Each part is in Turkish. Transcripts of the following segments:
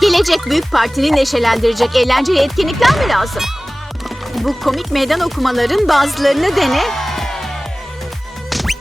Gelecek büyük partini neşelendirecek eğlenceli etkinlikler mi lazım? Bu komik meydan okumaların bazılarını dene.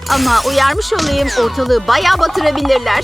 Ama uyarmış olayım ortalığı bayağı batırabilirler.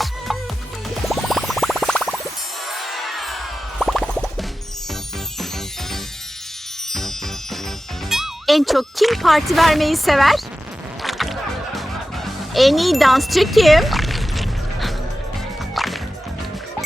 En çok kim parti vermeyi sever? En iyi dansçı kim?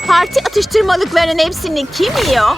Parti atıştırmalıklarının hepsini kim yiyor?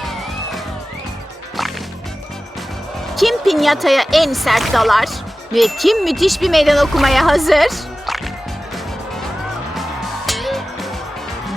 Kim pinyataya en sert dalar? Ve kim müthiş bir meydan okumaya hazır?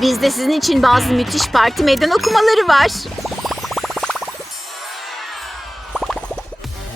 Bizde sizin için bazı müthiş parti meydan okumaları var.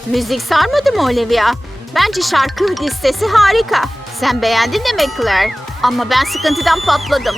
Müzik sarmadı mı Olivia? Bence şarkı listesi harika. Sen beğendin de mi Claire? Ama ben sıkıntıdan patladım.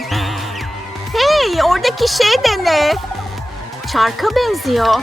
Hey oradaki şey de ne? Çarka benziyor.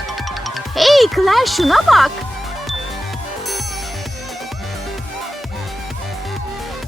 Hey Claire şuna bak.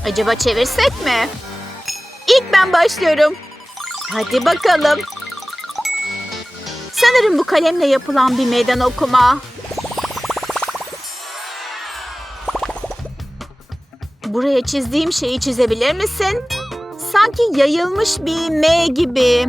Acaba çevirsek mi? İlk ben başlıyorum. Hadi bakalım. Sanırım bu kalemle yapılan bir meydan okuma. Buraya çizdiğim şeyi çizebilir misin? Sanki yayılmış bir M gibi.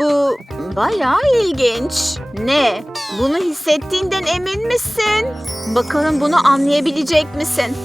Bu bayağı ilginç. Ne? Bunu hissettiğinden emin misin? Bakalım bunu anlayabilecek misin?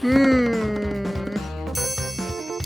Hmm.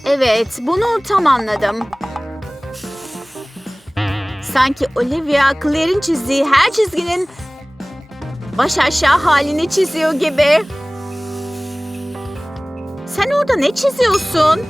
Evet, bunu tam anladım. Sanki Olivia Claire'in çizdiği her çizginin baş aşağı halini çiziyor gibi. Sen orada ne çiziyorsun?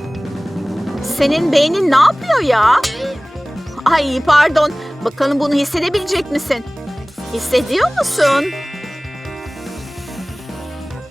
Senin beynin ne yapıyor ya? Ay pardon. Bakalım bunu hissedebilecek misin? Hissediyor musun?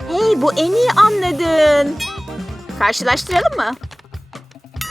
Hey bu en iyi anladın. Karşılaştıralım mı?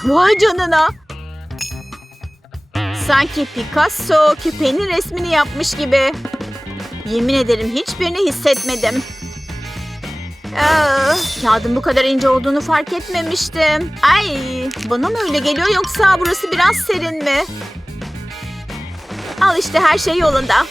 Vay canına. Sanki Picasso küpenin resmini yapmış gibi. Yemin ederim hiçbirini hissetmedim. Aa, kağıdın bu kadar ince olduğunu fark etmemiştim. Ay, bana mı öyle geliyor yoksa burası biraz serin mi? Al işte her şey yolunda.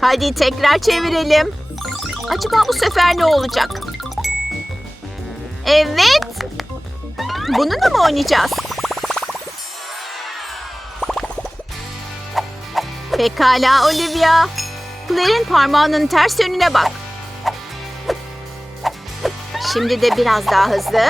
Hadi tekrar çevirelim. Acaba bu sefer ne olacak? Evet. Bununla mı oynayacağız? Pekala Olivia. Claire'in parmağının ters yönüne bak. Şimdi de biraz daha hızlı.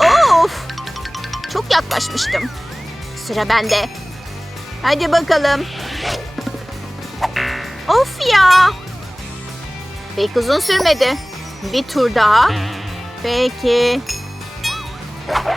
Of! Çok yaklaşmıştım. Sıra bende. Hadi bakalım. Of ya! Pek uzun sürmedi. Bir tur daha. Peki.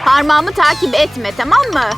Parmağımı takip etme tamam mı?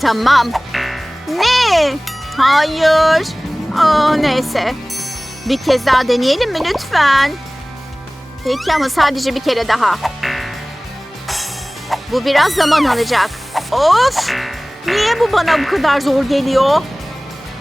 Tamam. Ne? Hayır. Aa, neyse. Bir kez daha deneyelim mi lütfen? Peki ama sadece bir kere daha. Bu biraz zaman alacak. Of! Niye bu bana bu kadar zor geliyor?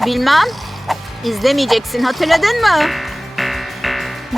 Bilmem. İzlemeyeceksin hatırladın mı?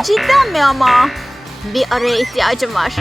Cidden mi ama? Bir araya ihtiyacım var.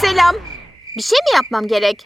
Selam. Bir şey mi yapmam gerek?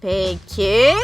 Peki.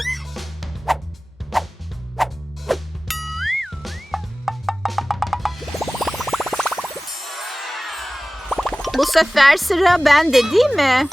Bu sefer sıra bende değil mi?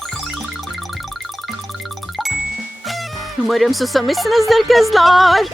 Umarım susamışsınızdır kızlar.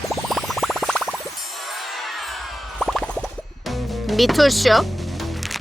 Bir turşu,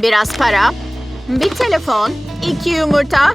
biraz para, bir telefon, iki yumurta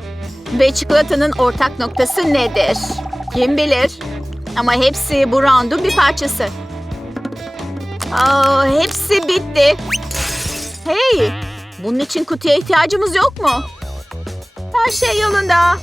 ve çikolatanın ortak noktası nedir? Kim bilir? Ama hepsi bu roundun bir parçası. Aa, hepsi bitti. Hey, bunun için kutuya ihtiyacımız yok mu? Her şey yolunda.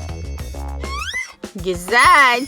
Güzel.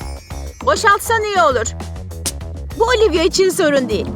Boşaltsan iyi olur. Bu Olivia için sorun değil.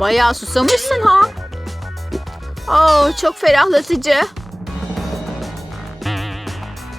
Bayağı susamışsın ha. Oo, çok ferahlatıcı.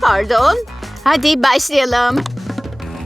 Pardon. Hadi başlayalım.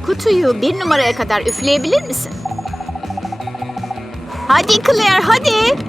Kutuyu bir numaraya kadar üfleyebilir misin? Hadi Claire hadi.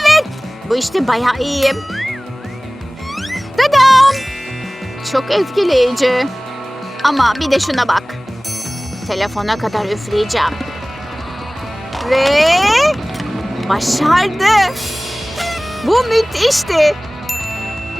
Evet. Bu işte bayağı iyiyim. Dadam. Çok etkileyici. Ama bir de şuna bak. Telefona kadar üfleyeceğim. Ve başardı. Bu müthişti.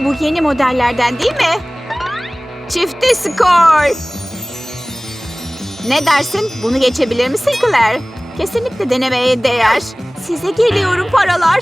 Bu yeni modellerden değil mi? Çifte skor. Ne dersin? Bunu geçebilir misin Claire? Kesinlikle denemeye değer. Size geliyorum paralar.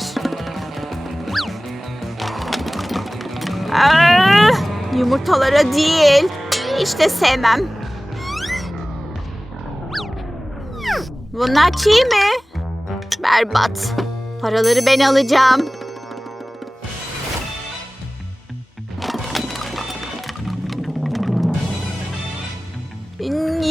Aa, yumurtalara değil. İşte sevmem. Bunlar çiğ mi? Berbat. Paraları ben alacağım.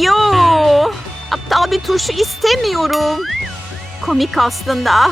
Yo, aptal bir turşu istemiyorum. Komik aslında.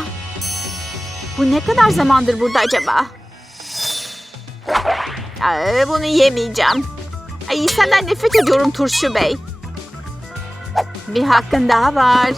Bu ne kadar zamandır burada acaba? Aa, bunu yemeyeceğim. Ay senden nefret ediyorum turşu bey. Bir hakkın daha var.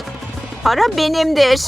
Para benimdir.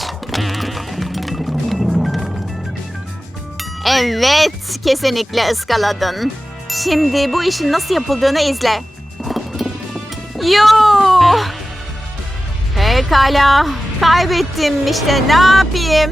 Evet, kesinlikle ıskaladın. Şimdi bu işin nasıl yapıldığını izle. Yo! Pekala. Kaybettim işte ne yapayım?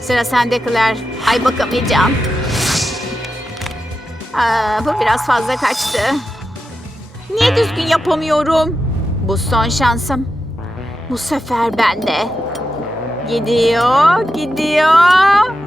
Sıra sende Claire. Ay bakamayacağım. Aa, bu biraz fazla kaçtı. Niye düzgün yapamıyorum? Bu son şansım. Bu sefer bende. Gidiyor, gidiyor.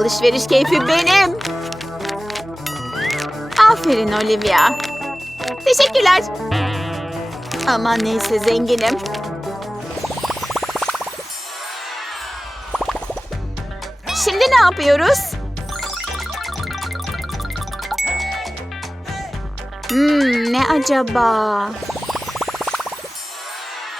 Alışveriş keyfi benim. Aferin Olivia. Teşekkürler. Aman neyse zenginim. Şimdi ne yapıyoruz? Hmm, ne acaba?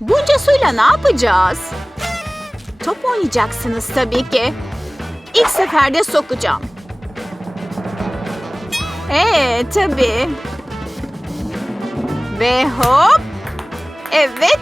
Bunca suyla ne yapacağız? Top oynayacaksınız tabii ki. İlk seferde sokacağım. Ee, tabii. Ve hop. Evet.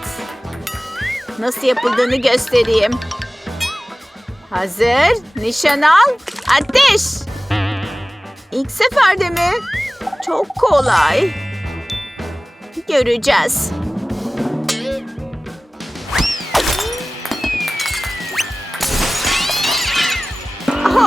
Nasıl yapıldığını göstereyim. Hazır. Nişan al. Ateş. İlk seferde mi? Çok kolay. Göreceğiz.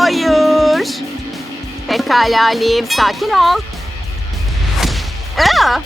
Hayır. Pekala Liv, sakin ol. Aa!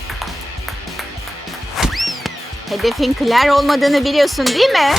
Hedefin Claire olmadığını biliyorsun değil mi?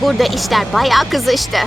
Burada işler bayağı kızıştı.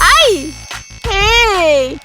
Ay! Hey!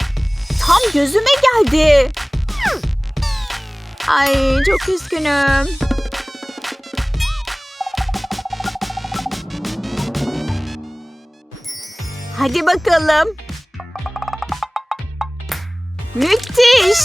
Tam gözüme geldi. Ay çok üzgünüm. Hadi bakalım. Müthiş.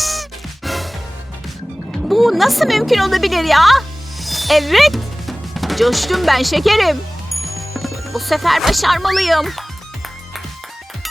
Bu nasıl mümkün olabilir ya? Evet. Coştum ben şekerim. Bu sefer başarmalıyım.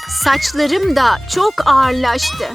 Saçlarım da çok ağırlaştı.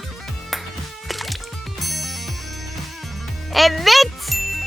Evet.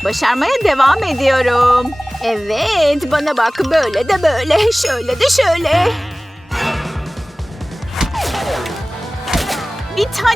Başarmaya devam ediyorum. Evet, bana bak böyle de böyle, şöyle de şöyle.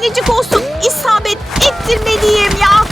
Tanecik olsun isabet ettirmeliyim ya.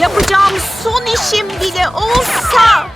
Yapacağım son işim bile olsa.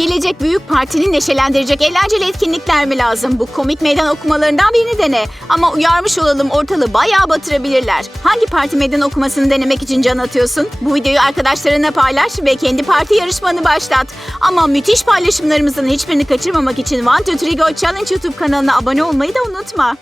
Gelecek büyük partini neşelendirecek eğlenceli etkinlikler mi lazım? Bu komik meydan okumalarından birini dene. Ama uyarmış olalım ortalığı bayağı batırabilirler. Hangi parti meydan okumasını denemek için can atıyorsun? Bu videoyu arkadaşlarına paylaş ve kendi parti yarışmanı başlat. Ama müthiş paylaşımlarımızın hiçbirini kaçırmamak için One Two Three Go Challenge YouTube kanalına abone olmayı da unutma.